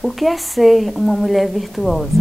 O que é ser uma mulher virtuosa?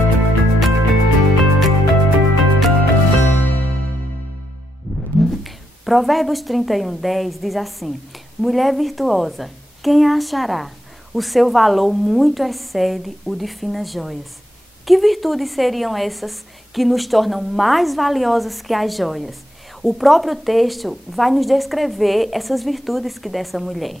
Provérbios 31:10 diz assim: Mulher virtuosa, quem a achará? O seu valor muito excede o de finas joias. Que virtudes seriam essas que nos tornam mais valiosas que as joias? O próprio texto vai nos descrever essas virtudes que dessa mulher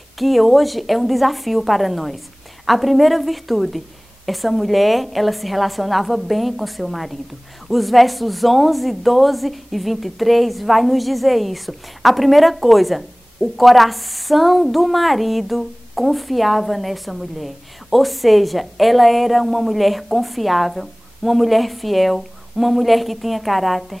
que hoje é um desafio para nós. A primeira virtude, essa mulher, ela se relacionava bem com seu marido. Os versos 11, 12 e 23 vai nos dizer isso. A primeira coisa, o coração do marido confiava nessa mulher. Ou seja, ela era uma mulher confiável, uma mulher fiel, uma mulher que tinha caráter,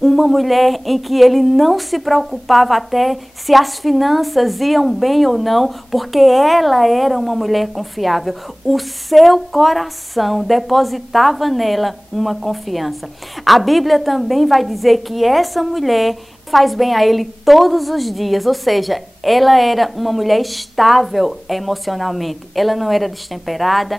uma mulher em que ele não se preocupava até se as finanças iam bem ou não, porque ela era uma mulher confiável. O seu coração depositava nela uma confiança. A Bíblia também vai dizer que essa mulher faz bem a ele todos os dias, ou seja, ela era uma mulher estável emocionalmente. Ela não era destemperada,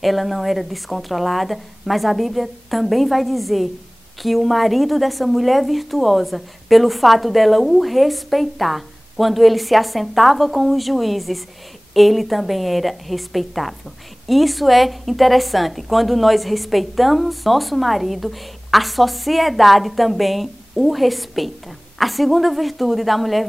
ela não era descontrolada, mas a Bíblia também vai dizer que o marido dessa mulher virtuosa, pelo fato dela o respeitar, quando ele se assentava com os juízes, ele também era respeitável. Isso é interessante. Quando nós respeitamos nosso marido, a sociedade também o respeita. A segunda virtude da mulher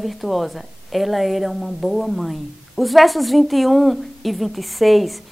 virtuosa, ela era uma boa mãe. Os versos 21 e 26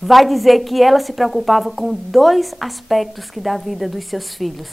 vai dizer que ela se preocupava com dois aspectos que da vida dos seus filhos.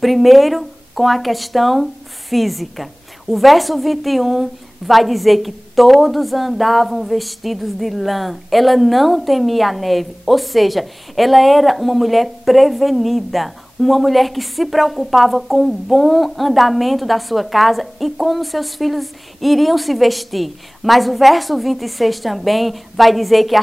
Primeiro, com a questão física. O verso 21 vai dizer que todos andavam vestidos de lã. Ela não temia a neve, ou seja, ela era uma mulher prevenida, uma mulher que se preocupava com o bom andamento da sua casa e como seus filhos iriam se vestir. Mas o verso 26 também vai dizer que a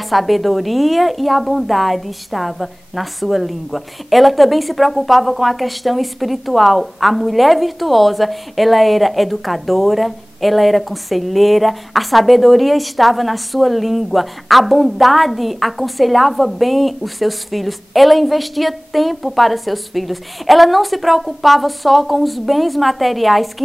sabedoria e a bondade estava na sua língua. Ela também se preocupava com a questão espiritual. A mulher virtuosa, ela era educadora, ela era conselheira, a sabedoria estava na sua língua, a bondade aconselhava bem os seus filhos, ela investia tempo para seus filhos, ela não se preocupava só com os bens materiais, que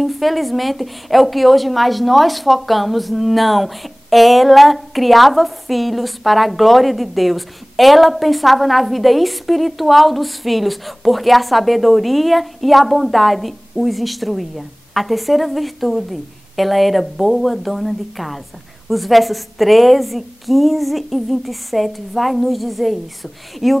infelizmente é o que hoje mais nós focamos, não. Ela criava filhos para a glória de Deus. Ela pensava na vida espiritual dos filhos, porque a sabedoria e a bondade os instruía. A terceira virtude ela era boa dona de casa. Os versos 13, 15 e 27 vai nos dizer isso. E o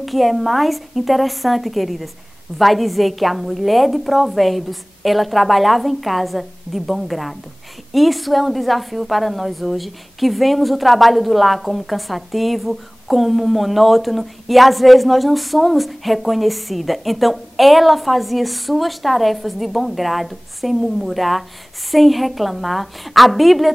que é mais interessante, queridas, vai dizer que a mulher de Provérbios, ela trabalhava em casa de bom grado. Isso é um desafio para nós hoje, que vemos o trabalho do lar como cansativo, como monótono e às vezes nós não somos reconhecida. Então ela fazia suas tarefas de bom grado, sem murmurar, sem reclamar. A Bíblia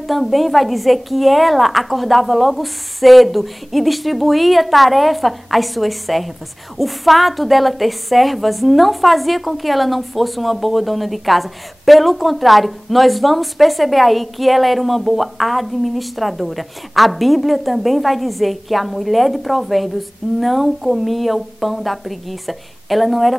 também vai dizer que ela acordava logo cedo e distribuía tarefa às suas servas. O fato dela ter servas não fazia com que ela não fosse uma boa dona de casa. Pelo contrário, nós vamos perceber aí que ela era uma boa administradora. A Bíblia também vai dizer que a mulher de Provérbios não comia o pão da preguiça. Ela não era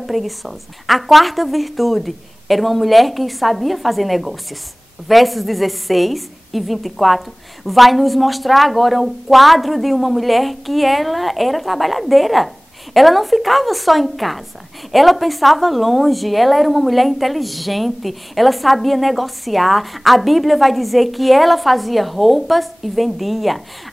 preguiçosa. A quarta virtude era uma mulher que sabia fazer negócios. Versos 16 e 24 vai nos mostrar agora o quadro de uma mulher que ela era trabalhadeira. Ela não ficava só em casa. Ela pensava longe, ela era uma mulher inteligente, ela sabia negociar. A Bíblia vai dizer que ela fazia roupas e vendia.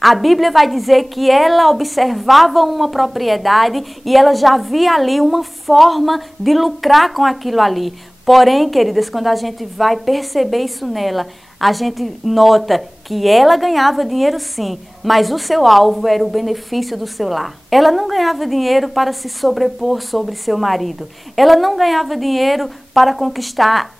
A Bíblia vai dizer que ela observava uma propriedade e ela já via ali uma forma de lucrar com aquilo ali. Porém, queridas, quando a gente vai perceber isso nela, a gente nota que ela ganhava dinheiro sim, mas o seu alvo era o benefício do seu lar. Ela não ganhava dinheiro para se sobrepor sobre seu marido. Ela não ganhava dinheiro para conquistar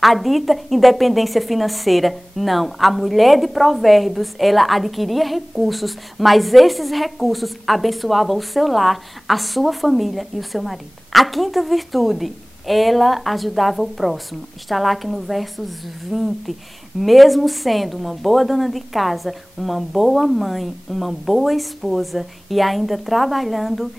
a dita independência financeira. Não, a mulher de Provérbios, ela adquiria recursos, mas esses recursos abençoavam o seu lar, a sua família e o seu marido. A quinta virtude ela ajudava o próximo. Está lá que no versos 20, mesmo sendo uma boa dona de casa, uma boa mãe, uma boa esposa e ainda trabalhando,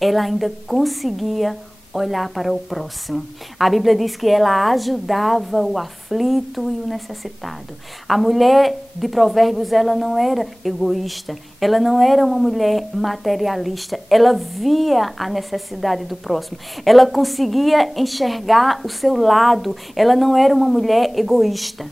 ela ainda conseguia olhar para o próximo. A Bíblia diz que ela ajudava o aflito e o necessitado. A mulher de Provérbios, ela não era egoísta, ela não era uma mulher materialista, ela via a necessidade do próximo, ela conseguia enxergar o seu lado, ela não era uma mulher egoísta.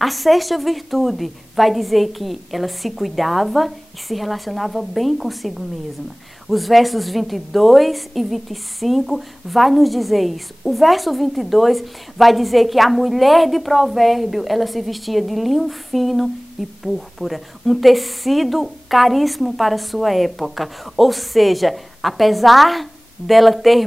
A sexta virtude vai dizer que ela se cuidava e se relacionava bem consigo mesma. Os versos 22 e 25 vai nos dizer isso. O verso 22 vai dizer que a mulher de provérbio, ela se vestia de linho fino e púrpura, um tecido caríssimo para sua época. Ou seja, apesar dela ter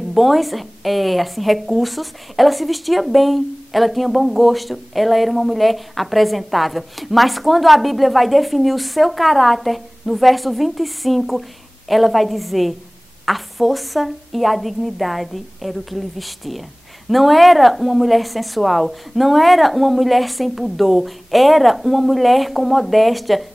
bons é, assim, recursos, ela se vestia bem, ela tinha bom gosto, ela era uma mulher apresentável. Mas quando a Bíblia vai definir o seu caráter, no verso 25, ela vai dizer: a força e a dignidade era o que lhe vestia. Não era uma mulher sensual, não era uma mulher sem pudor, era uma mulher com modéstia,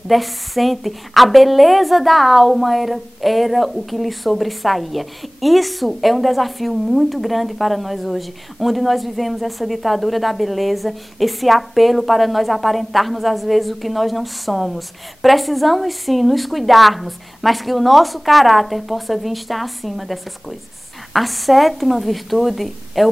decente. A beleza da alma era, era o que lhe sobressaía. Isso é um desafio muito grande para nós hoje, onde nós vivemos essa ditadura da beleza, esse apelo para nós aparentarmos às vezes o que nós não somos. Precisamos sim nos cuidarmos, mas que o nosso caráter possa vir estar acima dessas coisas. A sétima virtude é o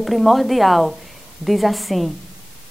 primordial. Diz assim: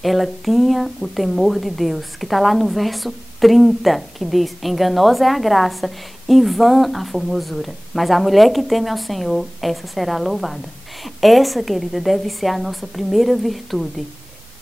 ela tinha o temor de Deus, que está lá no verso 30, que diz: Enganosa é a graça e vã a formosura, mas a mulher que teme ao Senhor, essa será louvada. Essa, querida, deve ser a nossa primeira virtude.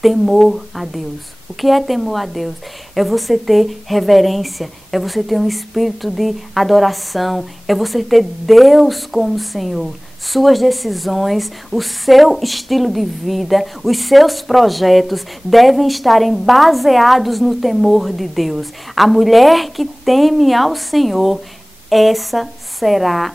Temor a Deus. O que é temor a Deus? É você ter reverência, é você ter um espírito de adoração, é você ter Deus como Senhor suas decisões, o seu estilo de vida, os seus projetos devem estarem baseados no temor de Deus. A mulher que teme ao Senhor, essa será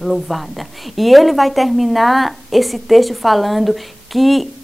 louvada. E ele vai terminar esse texto falando que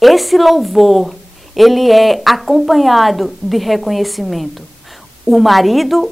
esse louvor, ele é acompanhado de reconhecimento. O marido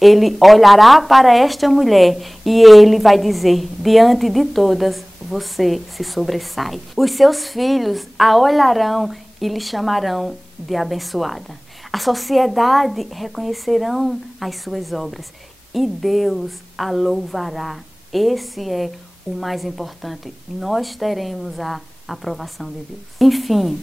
ele olhará para esta mulher e ele vai dizer: diante de todas você se sobressai. Os seus filhos a olharão e lhe chamarão de abençoada. A sociedade reconhecerão as suas obras e Deus a louvará. Esse é o mais importante. Nós teremos a aprovação de Deus. Enfim,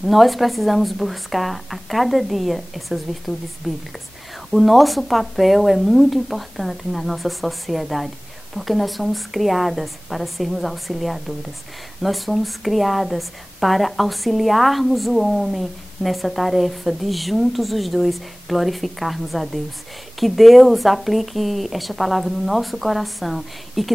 nós precisamos buscar a cada dia essas virtudes bíblicas. O nosso papel é muito importante na nossa sociedade, porque nós fomos criadas para sermos auxiliadoras. Nós fomos criadas para auxiliarmos o homem nessa tarefa de juntos os dois glorificarmos a Deus. Que Deus aplique esta palavra no nosso coração e que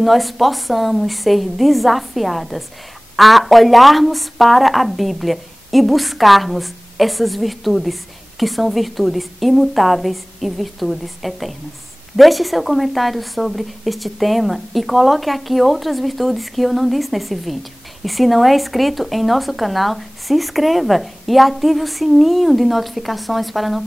nós possamos ser desafiadas a olharmos para a Bíblia e buscarmos essas virtudes que são virtudes imutáveis e virtudes eternas. Deixe seu comentário sobre este tema e coloque aqui outras virtudes que eu não disse nesse vídeo. E se não é inscrito em nosso canal, se inscreva e ative o sininho de notificações para não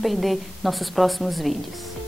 perder nossos próximos vídeos.